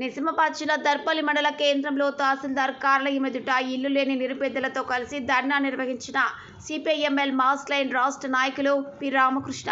నిజామాబాద్ జిల్లా దర్పల్లి మండల కేంద్రంలో తహసీల్దార్ కార్యాలయం ఎదుట ఇల్లు లేని నిరుపేదలతో కలిసి ధర్నా నిర్వహించిన సిపిఐఎంఎల్ మాస్ లైన్ రాష్ట్ర నాయకులు పి రామకృష్ణ.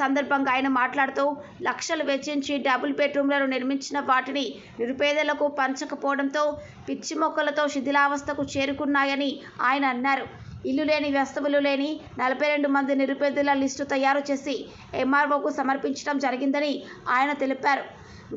సందర్భంగా ఆయన మాట్లాడుతూ లక్షలు వెచ్చించి డబుల్ బెడ్రూమ్లను నిర్మించిన వాటిని నిరుపేదలకు పంచకపోవడంతో పిచ్చి మొక్కలతో శిథిలావస్థకు చేరుకున్నాయని ఆయన అన్నారు. ఇల్లు లేని వ్యస్తములు లేని నలభై రెండు మంది నిరుపేదల లిస్టు తయారు చేసి ఎంఆర్ఓకు సమర్పించడం జరిగిందని ఆయన తెలిపారు.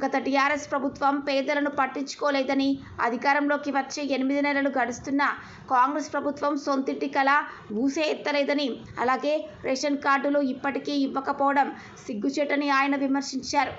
గత టీఆర్ఎస్ ప్రభుత్వం పేదలను పట్టించుకోలేదని అధికారంలోకి వచ్చి ఎనిమిది నెలలు గడుస్తున్న కాంగ్రెస్ ప్రభుత్వం సొంతింటి కళ ఊసే ఎత్తలేదని. అలాగే రేషన్ కార్డులు ఇప్పటికీ ఇవ్వకపోవడం సిగ్గుచేటని ఆయన విమర్శించారు.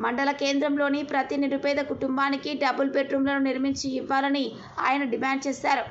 మండల కేంద్రంలోని ప్రతి నిరుపేద కుటుంబానికి డబుల్ బెడ్రూమ్లను నిర్మించి ఇవ్వాలని ఆయన డిమాండ్ చేశారు.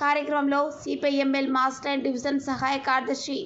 కార్యక్రమంలో సిపిఐఎంఎల్ మాస్టర్ డివిజన్ సహాయ కార్యదర్శి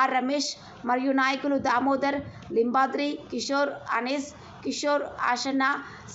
ఆర్ రమేష్ మరియు నాయకులు దామోదర్ లింబాద్రి కిషోర్ అనీస్ కిషోర్ ఆషన్న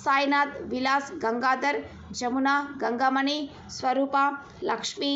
సాయినాథ్ విలాస్ గంగాధర్ జమున గంగామణి స్వరూప లక్ష్మి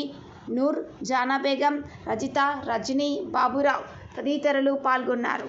నూర్ జానాబేగం రజిత రజని బాబురావు తదితరులు పాల్గొన్నారు.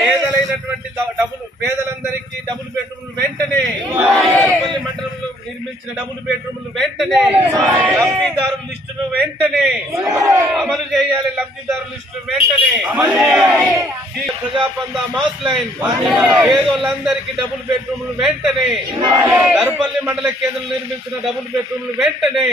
పేదలైనటువంటి డబుల్ పేదలందరికీ డబుల్ బెడ్రూమ్లు వెంటనే మండలంలో నిర్మించిన డబుల్ బెడ్రూమ్లు వెంటనే లబ్ధిదారుల లిస్టును వెంటనే అమలు చేయాలి. లబ్ధిదారుల లిస్టు వెంటనే ప్రజాపంద మాస్ లైన్ పేదోళ్ళందరికీ డబుల్ బెడ్రూమ్లు వెంటనే దర్పల్లి మండల కేంద్రం నిర్మించిన డబుల్ బెడ్రూమ్లు వెంటనే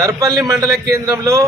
దర్పల్లి మండల కేంద్రంలో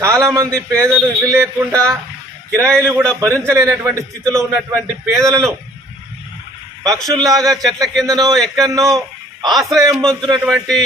చాలా మంది పేదలు ఇల్లు లేకుండా కిరాయిలు కూడా భరించలేనటువంటి స్థితిలో ఉన్నటువంటి పేదలను పక్షుల్లాగా చెట్ల కిందనో ఎక్కడనో ఆశ్రయం పొందుతున్నటువంటి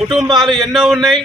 కుటుంబాలు ఎన్నో ఉన్నాయి.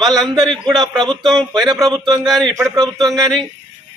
వాళ్ళందరికీ కూడా ప్రభుత్వం పోయిన ప్రభుత్వం కానీ ఇప్పటి ప్రభుత్వం కానీ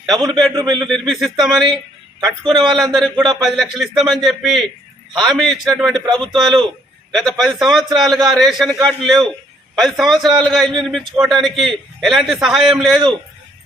డబుల్ బెడ్రూమ్ ఇల్లు నిర్మిసిస్తామని కట్టుకునే వాళ్ళందరికీ కూడా పది లక్షలు ఇస్తామని చెప్పి హామీ ఇచ్చినటువంటి ప్రభుత్వాలు గత పది సంవత్సరాలుగా రేషన్ కార్డులు లేవు. పది సంవత్సరాలుగా ఇల్లు నిర్మించుకోవడానికి ఎలాంటి సహాయం లేదు.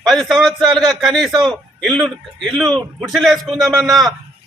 పది సంవత్సరాలుగా కనీసం ఇల్లు ఇల్లు గుడిసెలేసుకుందామన్నా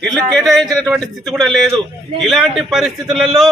ఇల్లు కేటాయించినటువంటి స్థితి కూడా లేదు. ఇలాంటి పరిస్థితులలో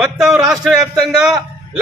మొత్తం రాష్ట్ర వ్యాప్తంగా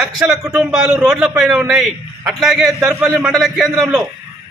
లక్షల కుటుంబాలు రోడ్లపైన ఉన్నాయి. అట్లాగే దర్పల్లి మండల కేంద్రంలో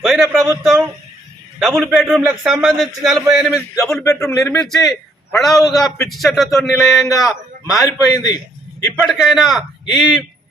పోయిన ప్రభుత్వం డబుల్ బెడ్రూమ్లకు సంబంధించి నలభై ఎనిమిది డబుల్ బెడ్రూమ్ నిర్మించి పడావుగా పిచ్చి చెట్లతో నిలయంగా మారిపోయింది. ఇప్పటికైనా ఈ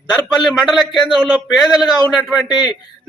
దర్పల్లి మండల కేంద్రంలో పేదలుగా ఉన్నటువంటి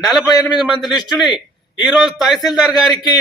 నలభై ఎనిమిది మంది లిస్టుని ఈరోజు తహసీల్దార్ గారికి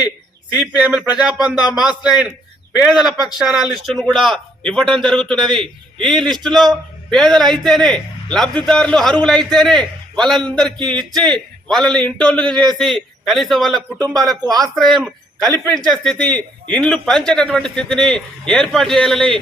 సిపిఎంఎల్ ప్రజాపంద మాస్ లైన్ పేదల పక్షాన లిస్టును కూడా ఇవ్వటం జరుగుతున్నది. ఈ లిస్టులో పేదలు అయితేనే లబ్ధిదారులు అరువులు అయితేనే వాళ్ళందరికీ ఇచ్చి వాళ్ళని ఇంటోళ్ళుగా చేసి కనీసం వాళ్ళ కుటుంబాలకు ఆశ్రయం కల్పించే స్థితి ఇండ్లు పంచేటటువంటి స్థితిని ఏర్పాటు చేయాలని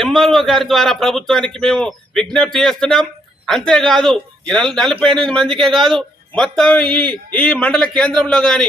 ఎంఆర్ఓ గారి ద్వారా ప్రభుత్వానికి మేము విజ్ఞప్తి చేస్తున్నాం. అంతేకాదు ఈ నల- నలభై ఎనిమిది మందికే కాదు మొత్తం ఈ ఈ మండల కేంద్రంలో కానీ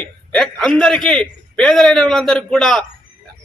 అందరికీ పేదలైన వాళ్ళందరికీ కూడా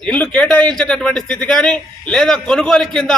ఇల్లు కేటాయించేటటువంటి స్థితి కానీ లేదా కొనుగోలు కింద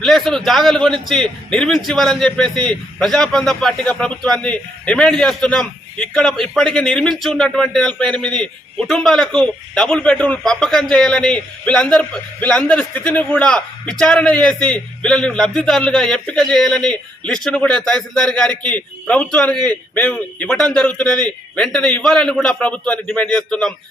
ప్లేసులు జాగలు గురించి నిర్మించి ఇవ్వాలని చెప్పేసి ప్రజాపంద పార్టీగా ప్రభుత్వాన్ని డిమాండ్ చేస్తున్నాం. ఇక్కడ ఇప్పటికీ నిర్మించి ఉన్నటువంటి నలభై ఎనిమిది కుటుంబాలకు డబుల్ బెడ్రూమ్లు పంపకం చేయాలని వీళ్ళందరి వీళ్ళందరి స్థితిని కూడా విచారణ చేసి వీళ్ళని లబ్ధిదారులుగా ఎంపిక చేయాలని లిస్టును కూడా తహసీల్దార్ గారికి ప్రభుత్వానికి మేము ఇవ్వటం జరుగుతున్నది. వెంటనే ఇవ్వాలని కూడా ప్రభుత్వాన్ని డిమాండ్ చేస్తున్నాం.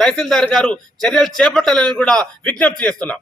తహసీల్దార్ గారు చర్యలు చేపట్టాలని కూడా విజ్ఞప్తి చేస్తున్నాం.